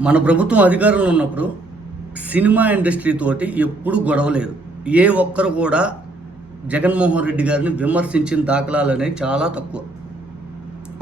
మన ప్రభుత్వం అధికారంలో ఉన్నప్పుడు సినిమా ఇండస్ట్రీ తోటి ఎప్పుడు గొడవ లేదు. ఏ ఒక్కరు కూడా జగన్మోహన్ రెడ్డి గారిని విమర్శించిన దాఖలాలు అనేవి చాలా తక్కువ.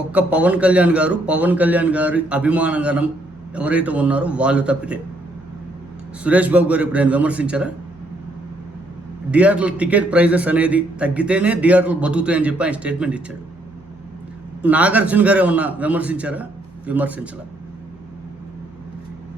ఒక్క పవన్ కళ్యాణ్ గారు పవన్ కళ్యాణ్ గారి అభిమానగణం ఎవరైతే ఉన్నారో వాళ్ళు తప్పితే. సురేష్ బాబు గారు ఎప్పుడైనా విమర్శించారా? థియేటర్ల టికెట్ ప్రైజెస్ అనేది తగ్గితేనే థియేటర్లు బతుకుతాయని చెప్పి ఆయన స్టేట్మెంట్ ఇచ్చాడు. నాగార్జున గారే ఉన్న విమర్శించారా? విమర్శించలే.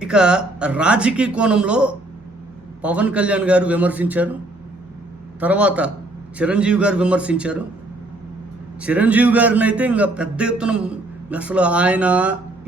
ఇక రాజకీయ కోణంలో పవన్ కళ్యాణ్ గారు విమర్శించారు. తర్వాత చిరంజీవి గారు విమర్శించారు. చిరంజీవి గారిని అయితే ఇంకా పెద్ద ఎత్తున అసలు ఆయన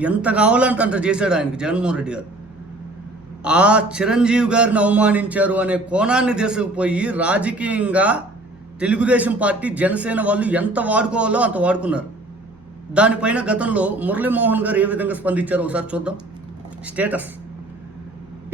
ఎంత కావాలంటే అంత చేశాడు ఆయనకి జగన్మోహన్ రెడ్డి గారు. ఆ చిరంజీవి గారిని అవమానించారు అనే కోణాన్ని తీసుకుపోయి రాజకీయంగా తెలుగుదేశం పార్టీ జనసేన వాళ్ళు ఎంత వాడుకోవాలో అంత వాడుకున్నారు. దానిపైన గతంలో మురళీమోహన్ గారు ఏ విధంగా స్పందించారో ఒకసారి చూద్దాం. స్టేటస్.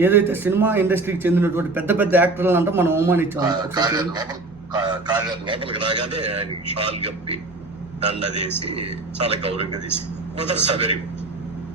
ఏదైతే సినిమా ఇండస్ట్రీకి చెందినటువంటి పెద్ద పెద్ద యాక్టర్లను అంతా మనం అవమానించాం. లోపలికి రాగానే ఆయన షాల్ కప్పి దండ చేసి చాలా గౌరవంగా తీసి మొదటి సార్ వెరీ గుడ్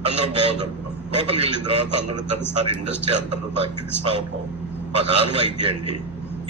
అందరం బాగుంది అనుకున్నాం. లోపలికి వెళ్ళిన తర్వాత అందరూ తన సార్ ఇండస్ట్రీ అందరూ నాకు తెలిసి రావటం మాకు ఆనవాయితీ అండి.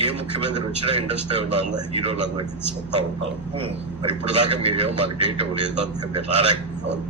ఏ ముఖ్యమంత్రి వచ్చినా ఇండస్ట్రీ ఉన్న హీరోలు అందరికీ తెలిసి వస్తా ఉంటాం మరి ఇప్పుడు దాకా మీరేమో మాకు డేట్ ఇవ్వలేదు. అందుకని రాలేకపోతాం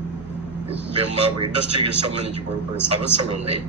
మేము మా ఇండస్ట్రీకి సంబంధించి కొన్ని కొన్ని సమస్యలు ఉన్నాయి.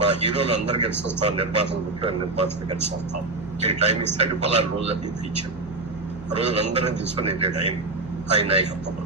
మా హీరోలు అందరు కలిసి వస్తాం నిర్మాతలు ముఖ్యమైన నిర్మాతలు కలిసి వస్తాం. ఈ టైం ఇస్తాడు పలానా రోజు అని ఇచ్చాడు ఆ రోజు అందరం తీసుకొని వెళ్ళాడు ఆయన ఆయన నాయకత్వంలో.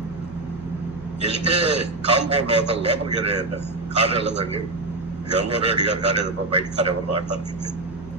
వెళ్తే కాంపౌండ్ అవతల లోపలికి వెళ్ళే కార్యాలయం దగ్గర జగన్మోహన్ రెడ్డి గారి కార్యాలయం బయట కార్యాలయం మాట్లాడుతుంది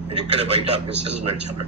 నేను ఇక్కడే బయట ఆ మెసేజ్ నడిచాడు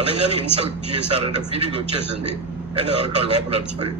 అనగానే ఇన్సల్ట్ చేశారంటే ఫీలింగ్ వచ్చేసింది. అండ్ ఎవరికాడు లోపల నడిచిపోయి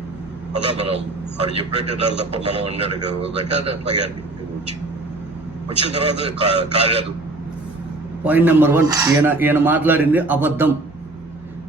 అదా మనం వాడు చెప్పినట్టు వినాలి తప్ప మనం అన్నాడు అట్లాగే వచ్చి. వచ్చిన తర్వాత కా- పాయింట్ నెంబర్ వన్ ఈయన ఈయన మాట్లాడింది అబద్ధం.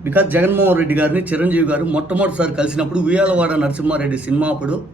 బికాజ్ జగన్మోహన్ రెడ్డి గారిని చిరంజీవి గారు మొట్టమొదటిసారి కలిసినప్పుడు ఉయ్యాలవాడ నరసింహారెడ్డి సినిమా అప్పుడు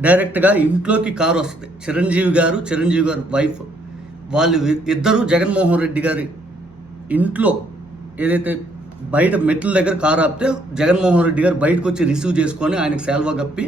డైరెక్ట్గా ఇంట్లోకి కారు వస్తుంది. చిరంజీవి గారు చిరంజీవి గారు వైఫ్ వాళ్ళు ఇద్దరు జగన్మోహన్ రెడ్డి గారి ఇంట్లో ఏదైతే బయట మెట్ల దగ్గర కారు ఆపితే జగన్మోహన్ రెడ్డి గారు బయటకు వచ్చి రిసీవ్ చేసుకొని ఆయనకు సేల్వా కప్పి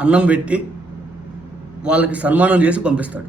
అన్నం పెట్టి వాళ్ళకి సన్మానం చేసి పంపిస్తాడు.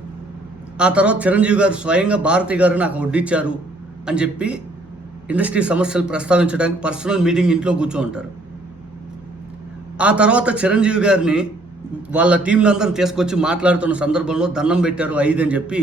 ఆ తర్వాత చిరంజీవి గారు స్వయంగా భారతి గారు నాకు వడ్డిచ్చారు అని చెప్పి ఇండస్ట్రీ సమస్యలు ప్రస్తావించడానికి పర్సనల్ మీటింగ్ ఇంట్లో కూర్చో ఉంటారు ఆ తర్వాత చిరంజీవి గారిని వాళ్ళ టీంలందరూ తీసుకొచ్చి మాట్లాడుతున్న సందర్భంలో దండం పెట్టారు ఐదు అని చెప్పి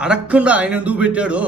అడగకుండా ఆయన ఎందుకు పెట్టాడు?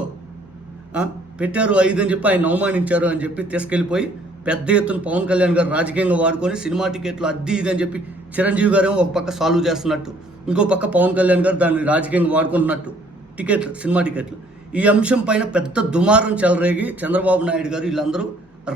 పెట్టారు ఐదు అని చెప్పి ఆయన అవమానించారు అని చెప్పి తీసుకెళ్ళిపోయి పెద్ద ఎత్తున పవన్ కళ్యాణ్ గారు రాజకీయంగా వాడుకొని సినిమా టికెట్లు అద్దీ ఇది అని చెప్పి చిరంజీవి గారు ఒక పక్క సాల్వ్ చేస్తున్నట్టు ఇంకో పక్క పవన్ కళ్యాణ్ గారు దాన్ని రాజకీయంగా వాడుకుంటున్నట్టు టికెట్లు సినిమా టికెట్లు. ఈ అంశం పైన పెద్ద దుమారం చెలరేగి చంద్రబాబు నాయుడు గారు వీళ్ళందరూ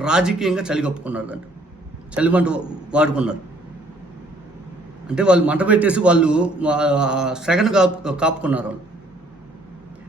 రాజకీయంగా చలిగొప్పుకున్నారు అంట చలిమంట వాడుకున్నారు. అంటే వాళ్ళు మంట పెట్టేసి వాళ్ళు సెగన్ కాపు కాపుకున్నారు వాళ్ళు.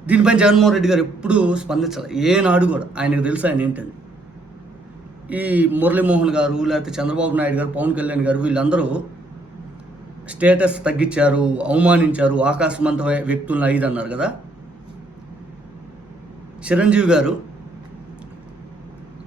దీనిపైన జగన్మోహన్ రెడ్డి గారు ఎప్పుడూ స్పందించాలి. ఏనాడు కూడా. ఆయనకు తెలుసు ఆయన ఏంటని. ఈ మురళీమోహన్ గారు లేకపోతే చంద్రబాబు నాయుడు గారు పవన్ కళ్యాణ్ గారు వీళ్ళందరూ స్టేటస్ తగ్గించారు అవమానించారు ఆకాశమంత వ్యక్తులను ఐదు అన్నారు కదా. చిరంజీవి గారు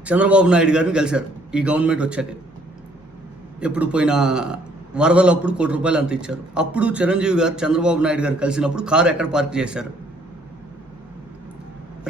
చంద్రబాబు నాయుడు గారిని కలిశారు. ఈ గవర్నమెంట్ వచ్చాక. ఎప్పుడు పోయిన వరదలప్పుడు కోటి రూపాయలు అంత ఇచ్చారు. అప్పుడు చిరంజీవి గారు చంద్రబాబు నాయుడు గారు కలిసినప్పుడు కారు ఎక్కడ పార్క్ చేశారు?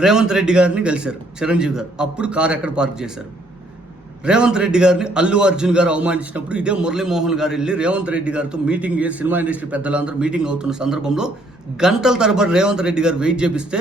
రేవంత్ రెడ్డి గారిని కలిశారు చిరంజీవి గారు. అప్పుడు కారు ఎక్కడ పార్క్ చేశారు? రేవంత్ రెడ్డి గారిని అల్లు అర్జున్ గారు అవమానించినప్పుడు ఇదే మురళీమోహన్ గారు వెళ్ళి రేవంత్ రెడ్డి గారితో మీటింగ్ చేసి సినిమా ఇండస్ట్రీ పెద్దలందరూ మీటింగ్ అవుతున్న సందర్భంలో గంటల తరబడి రేవంత్ రెడ్డి గారు వెయిట్ చేపిస్తే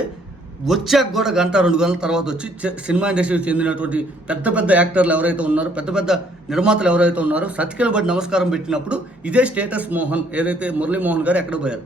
వచ్చాక కూడా గంట రెండు గంటల తర్వాత వచ్చి సినిమా ఇండస్ట్రీకి చెందినటువంటి పెద్ద పెద్ద యాక్టర్లు ఎవరైతే ఉన్నారో పెద్ద పెద్ద నిర్మాతలు ఎవరైతే ఉన్నారో సతికిలబడి నమస్కారం పెట్టినప్పుడు ఇదే స్టేటస్ మోహన్ ఏదైతే మురళీమోహన్ గారు ఎక్కడ పోయారు.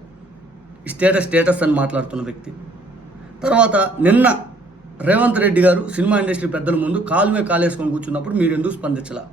ఈ స్టేటస్ స్టేటస్ అని మాట్లాడుతున్న వ్యక్తి. తర్వాత నిన్న రేవంత్ రెడ్డి గారు సినిమా ఇండస్ట్రీ పెద్దల ముందు కాలు మీద కాలేసుకొని కూర్చున్నప్పుడు మీరు ఎందుకు స్పందించలా?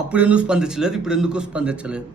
అప్పుడు ఎందుకు స్పందించలేదు ఇప్పుడు ఎందుకు స్పందించలేదు?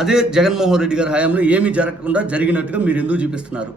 అదే జగన్మోహన్ రెడ్డి గారి హయాంలో ఏమీ జరగకుండా జరిగినట్టుగా మీరు ఎందుకు చూపిస్తున్నారు?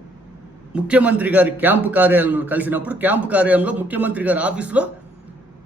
ముఖ్యమంత్రి గారి క్యాంపు కార్యాలయంలో కలిసినప్పుడు క్యాంపు కార్యాలయంలో ముఖ్యమంత్రి గారి ఆఫీస్లో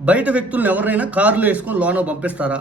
బయట వ్యక్తులను ఎవరైనా కారులో వేసుకొని లోన పంపిస్తారా?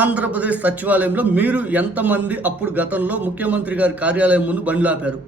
ఆంధ్రప్రదేశ్ సచివాలయంలో మీరు ఎంతమంది అప్పుడు గతంలో ముఖ్యమంత్రి గారి కార్యాలయం ముందు బండ్లు ఆపారు?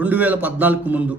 రెండు వేల పద్నాలుగు ముందు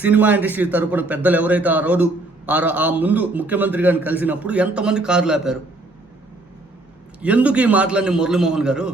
సినిమా ఇండస్ట్రీ తరపున పెద్దలు ఎవరైతే ఆ రోడ్డు ఆ ఆ ముందు ముఖ్యమంత్రి గారిని కలిసినప్పుడు ఎంతమంది కార్లు ఆపారు? ఎందుకు ఈ మాటలన్నీ మురళీమోహన్ గారు?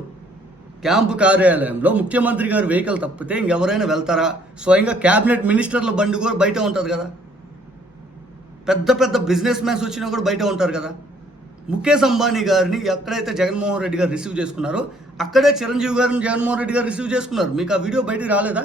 క్యాంపు కార్యాలయంలో ముఖ్యమంత్రి గారు వెహికల్ తప్పితే ఇంకెవరైనా వెళ్తారా? స్వయంగా క్యాబినెట్ మినిస్టర్ల బండి కూడా బయట ఉంటుంది కదా. పెద్ద పెద్ద బిజినెస్ మ్యాన్స్ వచ్చినా కూడా బయట ఉంటారు కదా. ముఖేష్ అంబానీ గారిని ఎక్కడైతే జగన్మోహన్ రెడ్డి గారు రిసీవ్ చేసుకున్నారో అక్కడే చిరంజీవి గారిని జగన్మోహన్ రెడ్డి గారు రిసీవ్ చేసుకున్నారు. మీకు ఆ వీడియో బయటికి రాలేదా?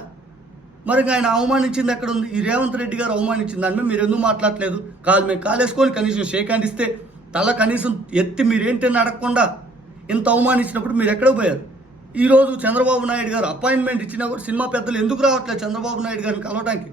మరి ఆయన అవమానించింది ఎక్కడ ఉంది ఈ రేవంత్ రెడ్డి గారు అవమానించింది. దాని మీద మీరు ఎందుకు మాట్లాడలేదు కాలు మేము కాలేసుకొని కనీసం షేక్ హ్యాండ్ ఇస్తే తల కనీసం ఎత్తి మీరేంటని అడగకుండా ఇంత అవమానించినప్పుడు మీరు ఎక్కడ పోయారు? ఈరోజు చంద్రబాబు నాయుడు గారు అపాయింట్మెంట్ ఇచ్చినా కూడా సినిమా పెద్దలు ఎందుకు రావట్లేదు చంద్రబాబు నాయుడు గారిని కలవడానికి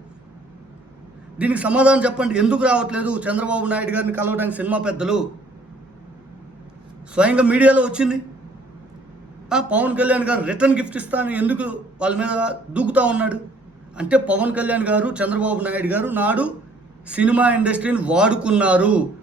దీనికి సమాధానం చెప్పండి. ఎందుకు రావట్లేదు చంద్రబాబు నాయుడు గారిని కలవడానికి సినిమా పెద్దలు? స్వయంగా మీడియాలో వచ్చింది. ఆ, పవన్ కళ్యాణ్ గారు రిటర్న్ గిఫ్ట్ ఇస్తాను ఎందుకు వాళ్ళ మీద దూకుతా ఉన్నాడు? అంటే పవన్ కళ్యాణ్ గారు చంద్రబాబు నాయుడు గారు నాడు సినిమా ఇండస్ట్రీని వాడుకున్నారు.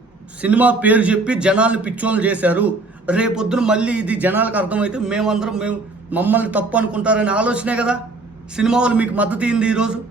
సినిమా పేరు చెప్పి జనాల్ని పిచ్చోళ్ళు చేశారు. రేపొద్దున మళ్ళీ ఇది జనాలకు అర్థమైతే మేమందరం మేము మమ్మల్ని తప్పు అనుకుంటారనే ఆలోచనే కదా. సినిమా వాళ్ళు మీకు మద్దతు ఇయ్యింది ఈరోజు?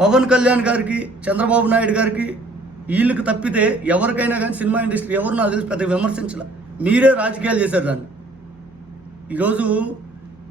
పవన్ కళ్యాణ్ గారికి చంద్రబాబు నాయుడు గారికి వీళ్ళకి తప్పితే ఎవరికైనా కానీ సినిమా ఇండస్ట్రీ ఎవరు నాకు తెలిసి పెద్ద విమర్శించాల. మీరే రాజకీయాలు చేశారు దాన్ని. ఈరోజు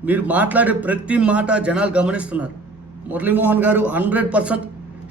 మీరు మాట్లాడే ప్రతి మాట జనాలు గమనిస్తున్నారు. మురళీమోహన్ గారు హండ్రెడ్ పర్సెంట్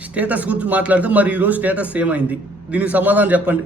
స్టేటస్ గురించి మాట్లాడితే మరి ఈరోజు స్టేటస్ ఏమైంది? దీనికి సమాధానం చెప్పండి.